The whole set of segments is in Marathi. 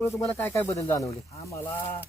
त्यामुळे तुम्हाला काय काय बदल जाणवले? आम्हाला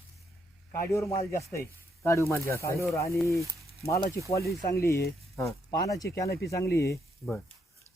काडीवर माल जास्त आहे. काढीव माल जास्त आहे. काडीवर आणि मालाची क्वालिटी चांगली आहे. हा. पानाची कॅनपी चांगली आहे. बर.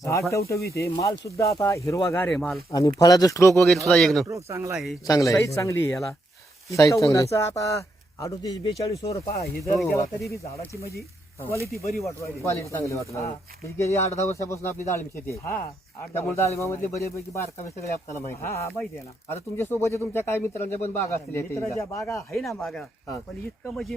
झाड टवटवीत आहे. माल सुद्धा आता हिरवागार आहे माल. आणि फळाचं स्ट्रोक वगैरे सुद्धा स्ट्रोक चांगला आहे. चांगला आहे. साईज चांगली आहे याला. इतकं चांगली आहे. उन्हाचं आता अडोतीस बेचाळीस वर पहा हे जर हो, गेला. तरी बी झाडाची म्हणजे क्वालिटी बरी वाटू राहिली क्वालिटी चांगली वाटत हा. म्हणजे गेली आठ दहा वर्षापासून आपली डाळिंब शेती आहे हा आठ त्यामुळे डाळिंबामधले बरेपैकी बारकावे सगळे आपल्याला माहिती आहे. हा हा माहिती आहे ना आता तुमच्या सोबतच्या तुमच्या काही मित्रांच्या पण बागा असतील या मित्राच्या. बागा आहे ना बागा हा. पण इतकं म्हणजे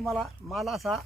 मला माल असा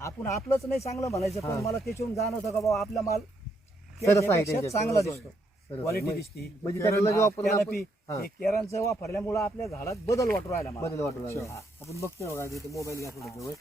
आपण आपलंच नाही चांगलं म्हणायचं हा. पण मला त्याच्यावरून जाणवतं का बाबा आपला माल सरस आहे त्याच्यापेक्षा त्यांच्यात. चांगला दिसतो. क्वालिटी म्हणजे- दिसती. म्हणजे टेक्नॉलॉजी वापरून आपण- कॅनपी हा. हे केरांचं वापरल्यामुळे आपल्या झाडात बदल वाटू राहिला मला. बदल वाटू लागला. आपण बघतोय बघा इथे मोबाईल घ्या थोडं जवळ.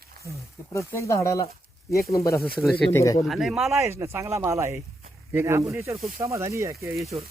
की प्रत्येक झाडाला एक नंबर असं सगळं सेटिंग आहे. आणि माल आहेच ना चांगला माल आहे. आणि आपण याच्यावर खूप समाधानी आहे की याच्यावर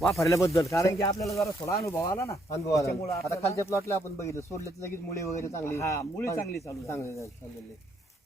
वापरल्याबद्दल. कारण की आपल्याला जरा थोडा अनुभव आला ना. अनुभव आला. त्याच्यामुळं आता आपल्याला- खालच्या प्लॉटला आपण बघितलं. सोडले तर लगेच मुळे वगैरे चांगली हा मुली चांगली चालू आहे. चांगले झाले- चाललेले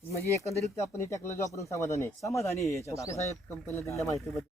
म्हणजे एकंदरीत आपण ही टेक्नॉलॉजी वापरून समाधान आहे. समाधानी आहे याच्यात ओके आपण. साहेब कंपनीला दिलेल्या माहितीबद्दल